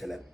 சிலர்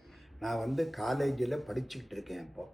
நான் வந்து காலேஜில் படிச்சுக்கிட்டு இருக்கேன் இப்போ.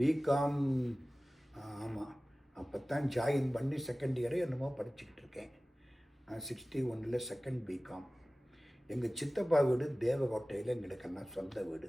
பிகாம் ஆமாம் அப்போ தான் ஜாயின் பண்ணி செகண்ட் இயரே என்னமோ படிச்சுக்கிட்டு இருக்கேன். சிக்ஸ்டி ஒன்னில் செகண்ட் பிகாம் எங்கள் சித்தப்பா வீடு தேவகோட்டையில் எங்களுக்கெல்லாம் சொந்த வீடு.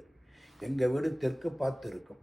எங்கள் வீடு தெற்கு பார்த்து இருக்கும்.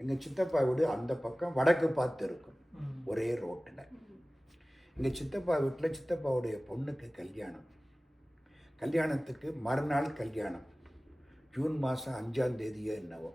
எங்கள் சித்தப்பா வீடு அந்த பக்கம் வடக்கு பார்த்து இருக்கும். ஒரே ரோட்டில். எங்கள் சித்தப்பா வீட்டில் சித்தப்பாவுடைய பொண்ணுக்கு கல்யாணம். கல்யாணத்துக்கு மறுநாள் கல்யாணம். ஜூன் மாதம் அஞ்சாம் தேதியோ என்னவோ.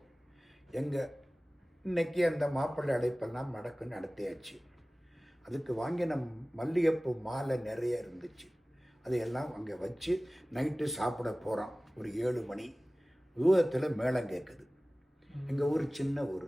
எங்கள் இன்னைக்கு அந்த மாப்பிள்ளை அழைப்பெல்லாம் மடக்கு நடத்தியாச்சு. அதுக்கு வாங்கின மல்லிகைப்பூ மாலை நிறைய இருந்துச்சு. அதையெல்லாம் அங்கே வச்சு நைட்டு சாப்பிட போகிறோம் ஒரு ஏழு மணி. தூரத்தில் மேளம் கேட்குது எங்கள் ஊர் சின்ன ஊர்.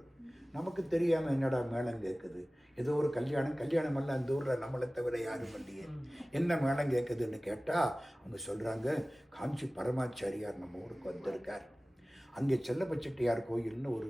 நமக்கு தெரியாமல் என்னடா மேளம் கேட்குது ஏதோ ஒரு கல்யாணம் கல்யாணம் எல்லாம் அந்த ஊரில் நம்மளை தவிர யாரும் இல்லையே. என்ன மேளம் கேட்குதுன்னு கேட்டால் அவங்க சொல்கிறாங்க காஞ்சி பரமாச்சாரியார் நம்ம ஊருக்கு வந்திருக்கார். அங்கே செல்லப்பச்செட்டியார் கோயில்னு ஒரு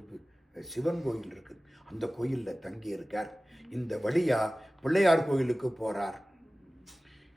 சிவன் கோயில் இருக்குது அந்த கோயிலில் தங்கி இருக்கார் இந்த வழியா பிள்ளையார் கோயிலுக்கு போகிறார்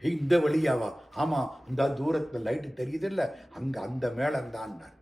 இந்த வழியாவா? ஆமாம் இந்த தூரத்தில் லைட்டு தெரியுதில்ல அங்கே அந்த மேளம்தான்னார்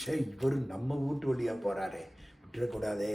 சே இவர் நம்ம வீட்டு வழியாக போகிறாரே விட்டுறக்கூடாதே.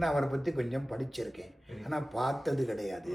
நான் அவரை பற்றி கொஞ்சம் படிச்சிருக்கேன். ஆனால் பார்த்தது கிடையாது.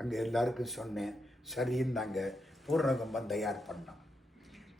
அங்கே எல்லாருக்கும் சொன்னேன் சரின்னாங்க பூர்ணகும்பம் தயார் பண்ணோம்.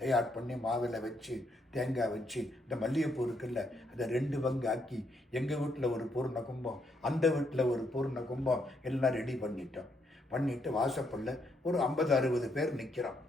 தயார் பண்ணி மாவில் வச்சு தேங்காய் வச்சு இந்த மல்லிகைப்பூ இருக்குல்ல அதை ரெண்டு பங்கு ஆக்கி எங்கள் வீட்டில் ஒரு பூர்ண கும்பம் அந்த வீட்டில் ஒரு பூர்ண கும்பம் எல்லாம் ரெடி பண்ணிட்டோம். பண்ணிட்டு வாசப்பல்ல ஒரு ஐம்பது அறுபது பேர் நிற்கிறோம்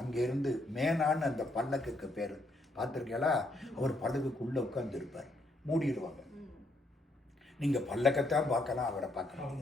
அங்கேருந்து மேனான்னு அந்த பல்லக்குக்கு பேர். பார்த்துருக்கீங்களா? அவர் பல்லக்குக்குள்ளே உட்காந்துருப்பார் மூடிடுவாங்க. நீங்கள் பல்லக்கத்தான் பார்க்கலாம் அவரை பார்க்கலாம்.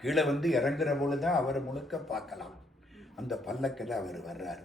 கீழே வந்து இறங்குற பொழுது தான் அவரை முழுக்க பார்க்கலாம். அந்த பல்லக்கில் அவர் வர்றாரு.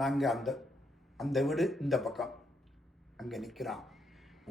நாங்கள் அந்த அந்த வீடு இந்த பக்கம். அங்கே நிற்கிறான்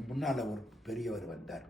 முன்னால் ஒரு பெரியவர் வந்தார்.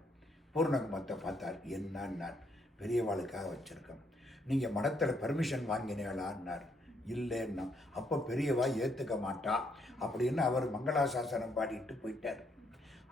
பூர்ணகுமத்தை பார்த்தார் என்னன்னார்? பெரியவாளுக்காக வச்சுருக்கோம். நீங்கள் மடத்தில் பர்மிஷன் வாங்கினீங்களான்னார். இல்லைன்னா அப்போ பெரியவா ஏற்றுக்க மாட்டா. அப்படின்னு அவர் மங்களாசாசனம் பாடிட்டு போயிட்டார்.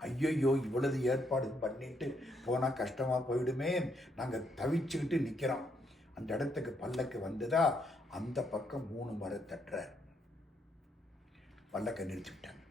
ஐயையோ இவ்வளவு ஏற்பாடு பண்ணிட்டு போனால் கஷ்டமாக போயிடுமே. நாங்கள் தவிச்சுக்கிட்டு நிற்கிறோம் அந்த இடத்துக்கு பல்லக்கு வந்துதா அந்த பக்கம் மூணு முறை தட்டுறார். பல்லக்கை நிறுத்திவிட்டாங்க.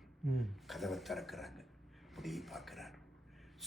கதவை திறக்கிறாங்க. அப்படி பார்க்குறாரு.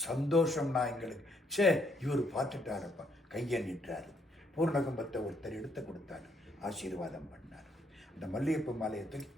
சந்தோஷம்னா எங்களுக்கு. சே இவர் பார்த்துட்டாருப்பா. கையை நிட்டுறாரு. பூர்ணகும்பத்தை ஒருத்தர் எடுத்து கொடுத்தாரு. ஆசீர்வாதம் பண்ணார். அந்த மல்லிகைப்பூ மாலையை தூக்கி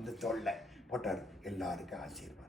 இந்த தோல்ல போட்டார். எல்லாருக்கும் ஆசீர்வாதம்.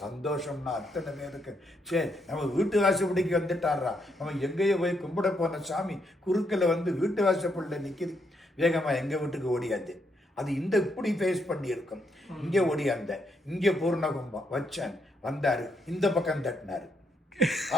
சந்தோஷம்னா அத்தனை பேருக்கு. சே நம்ம வீட்டு வாசப்படிக்கு வந்துட்டாரா நம்ம எங்கேயோ போய் கும்பிட போன சாமி குறுக்கில் வந்து வீட்டு வாசப்படியில் நிற்கிது வேகமாக எங்கள் வீட்டுக்கு ஓடியாது அது இந்த இப்படி ஃபேஸ் பண்ணியிருக்கும். இங்கே ஓடியாந்த. இங்கே பூர்ண கும்பம் வச்சேன். வந்தார். இந்த பக்கம் தட்டினார்.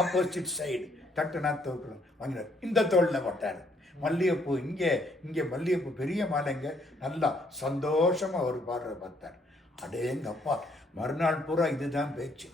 ஆப்போசிட் சைடு தட்டுனா தோக்கணும் வாங்கினார். இந்த தோளில் போட்டார். மல்லிகைப்பூ இங்கே இங்கே மல்லிகைப்பூ பெரிய மாலைங்க. நல்லா சந்தோஷமாக அவர் பாடுற பார்த்தார். அடேங்கப்பா மறுநாள் பூரா இதுதான் பேச்சு.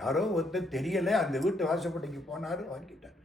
யாரோ ஒருத்தர் தெரியலை அந்த வீட்டு வாசப்படிக்கு போனார் வாங்கிட்டார்.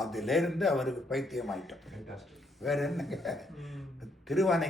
அதுலேருந்து அவருக்கு பைத்தியம் ஆயிட்டோம் வேற என்னங்க? திருவானை